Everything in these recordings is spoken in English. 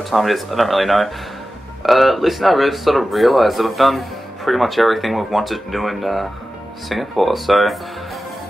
whatever time it is, I don't really know. Uh, I really sort of realised that we've done pretty much everything we've wanted to do in uh, Singapore, so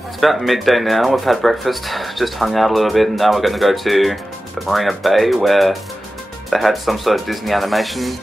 it's about midday now, we've had breakfast, just hung out a little bit, and now we're going to go to the Marina Bay where they had some sort of Disney animation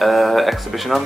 uh, exhibition on.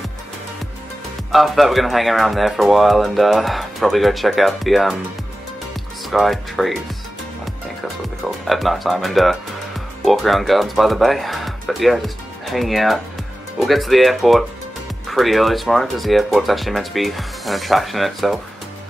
After that we're going to hang around there for a while and uh, probably go check out the um, Sky Trees I think that's what they're called, at night time and uh, walk around Gardens by the Bay. But yeah, just hanging out. We'll get to the airport pretty early tomorrow because the airport's actually meant to be an attraction in itself.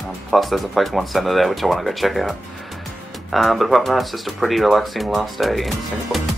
Um, plus there's a Pokemon Center there which I want to go check out. Um, but apart from that, it's just a pretty relaxing last day in Singapore.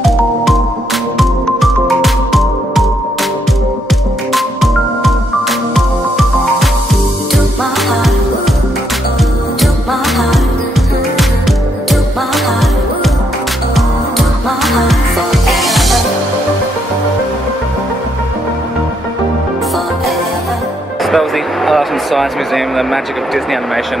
That was the Art and Science Museum, the magic of Disney animation.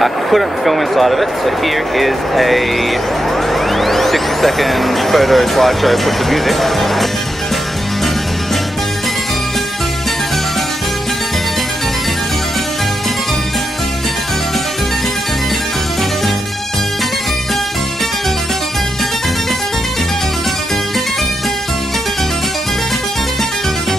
I couldn't film inside of it, so here is a 60 second photo slideshow put to music.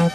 Hope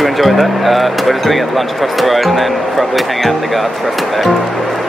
you enjoyed that. Uh, we're just going to get lunch across the road and then probably hang out in the guards for rest of the day.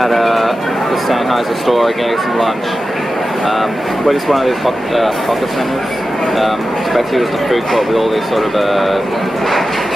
Checking out uh, the Sennheiser store, getting some lunch. Um, we're just one of these hawker uh, centers. Um, it's basically just a food court with all these sort of uh,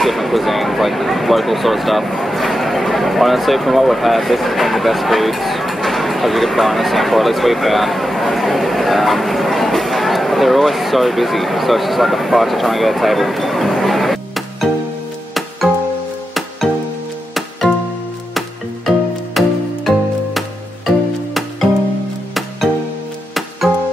different cuisines, like local sort of stuff. Honestly, from what we've had, this has been the best foods as you could find in Singapore, at least we found. Um, they're always so busy, so it's just like a fight to try and get a table.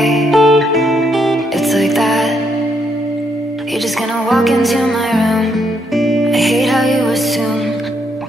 Reply. It's like that. You're just gonna walk into my room. I hate how you assume.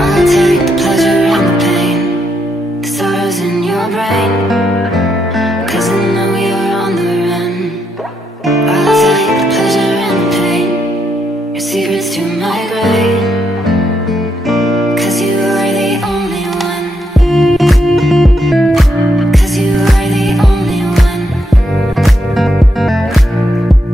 I'll take the pleasure and the pain, the sorrows in your brain.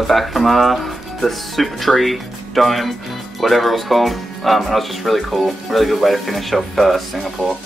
Got back from uh, the Super Tree Dome, whatever it was called, um, and it was just really cool. Really good way to finish off uh, Singapore.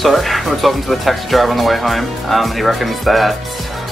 So, we were talking to the taxi driver on the way home, um, and he reckons that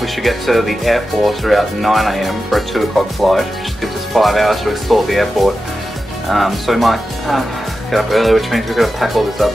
we should get to the airport around 9am for a 2 o'clock flight, which gives us 5 hours to explore the airport. Um, so we might uh, get up early, which means we've got to pack all this up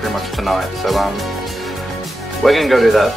pretty much tonight. So um, we're going to go do that.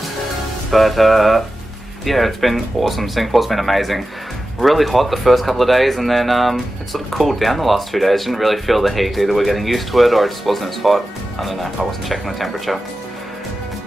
But uh, yeah, it's been awesome. Singapore's been amazing. Really hot the first couple of days, and then um, it sort of cooled down the last two days. Didn't really feel the heat. Either we're getting used to it, or it just wasn't as hot. I don't know. I wasn't checking the temperature.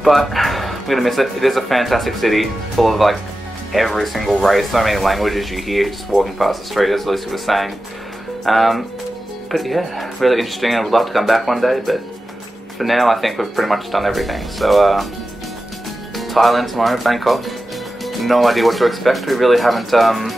But I'm gonna miss it. It is a fantastic city, full of like every single race. So many languages you hear just walking past the street, as Lucy was saying. Um, but yeah, really interesting. I would love to come back one day, but for now, I think we've pretty much done everything. So uh, Thailand tomorrow, Bangkok. No idea what to expect. We really haven't um,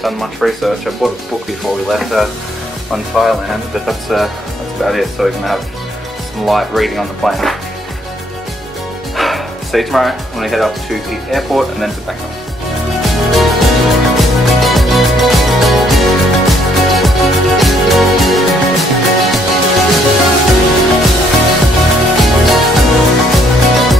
done much research. I bought a book before we left uh, on Thailand, but that's uh, that's about it. So we're gonna have some light reading on the plane. See you tomorrow I'm going to head up to the airport and then to Bangkok.